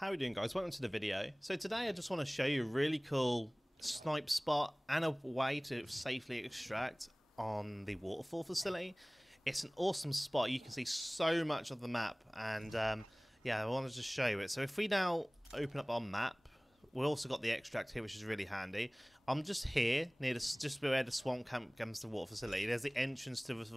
How are we doing guys? Welcome to the video. So today I just want to show you a really cool snipe spot and a way to safely extract on the waterfall facility. It's an awesome spot. You can see so much of the map and um, yeah, I wanted to show you it. So if we now open up our map, we also got the extract here which is really handy. I'm just here near the, just where the swamp camp comes to the water facility. There's the entrance to the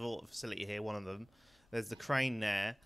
water facility here, one of them. There's the crane there.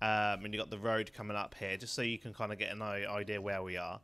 Um, and you got the road coming up here, just so you can kind of get an idea where we are.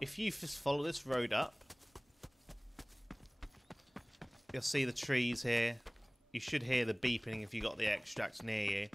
If you just follow this road up, you'll see the trees here. You should hear the beeping if you got the extract near you.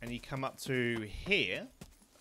And you come up to here,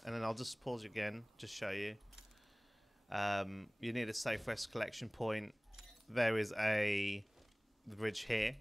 and then I'll just pause again, just show you. Um, you're near the Southwest collection point. There is a the bridge here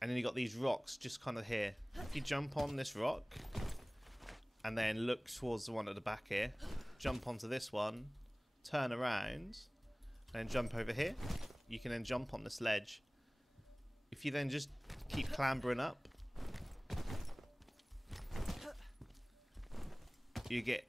and then you got these rocks just kind of here. If you jump on this rock and then look towards the one at the back here, jump onto this one, turn around, and jump over here, you can then jump on this ledge. If you then just keep clambering up, you get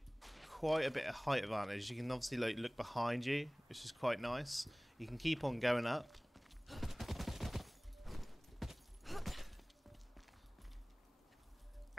quite a bit of height advantage. You can obviously like, look behind you, which is quite nice. You can keep on going up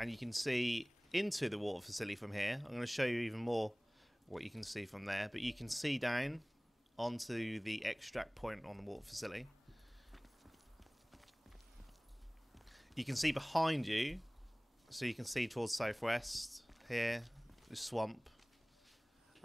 and you can see into the water facility from here. I'm going to show you even more what you can see from there, but you can see down onto the extract point on the water facility. You can see behind you, so you can see towards southwest here, the swamp.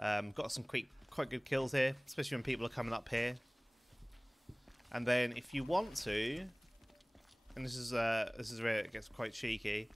Um, got some quick, quite good kills here, especially when people are coming up here. And then if you want to, and this is uh, this is where it gets quite cheeky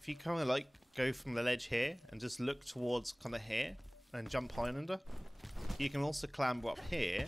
if you kind of like go from the ledge here and just look towards kind of here and jump high under, you can also clamber up here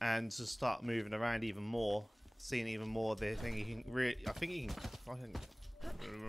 and just start moving around even more, seeing even more. of The thing you can really, I think you can, I think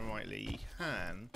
rightly you can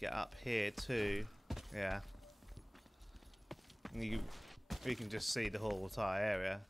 get up here too. Yeah, And you you can just see the whole entire area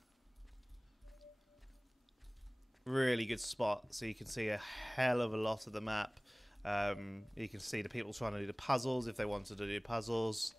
really good spot so you can see a hell of a lot of the map. Um, you can see the people trying to do the puzzles if they wanted to do puzzles.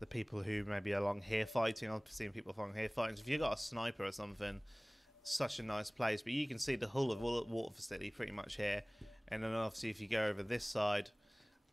The people who maybe are along here fighting I've seen people along here fighting. So if you've got a sniper or something such a nice place. But you can see the whole of all water facility pretty much here. And then obviously if you go over this side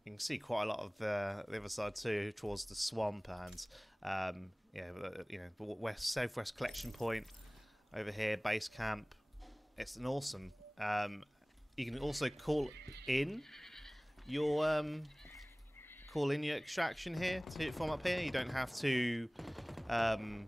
you can see quite a lot of the, the other side too towards the swamp and um, yeah you know west southwest collection point over here base camp it's an awesome. Um, you can also call in your um, call in your extraction here to from up here. You don't have to um,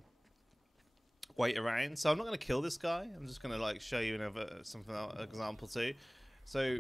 wait around. So I'm not going to kill this guy. I'm just going to like show you another something example too. So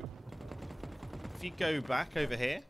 if you go back over here,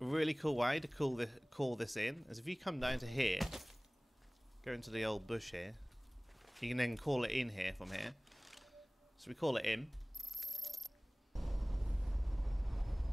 really cool way to call the call this in is if you come down to here Go into the old bush here. You can then call it in here from here. So we call it in.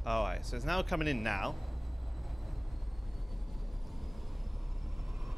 Alright, so it's now coming in now.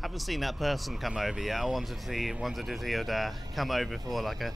Haven't seen that person come over yet. I wanted to see, wanted to see it uh, come over for like a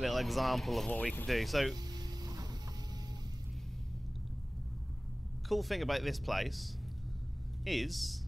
little example of what we can do. So, cool thing about this place is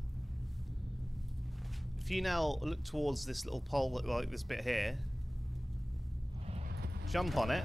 if you now look towards this little pole, like this bit here, jump on it,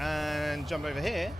and jump over here,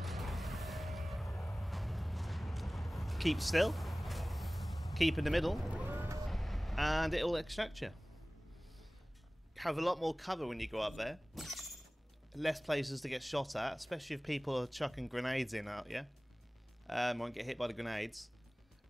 keep still, keep in the middle, and it will extract you. Have a lot more cover when you go up there. Less places to get shot at, especially if people are chucking grenades in out, yeah? Um, won't get hit by the grenades.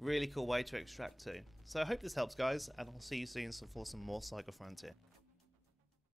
Really cool way to extract too. So I hope this helps guys, and I'll see you soon for some more Cycle Frontier.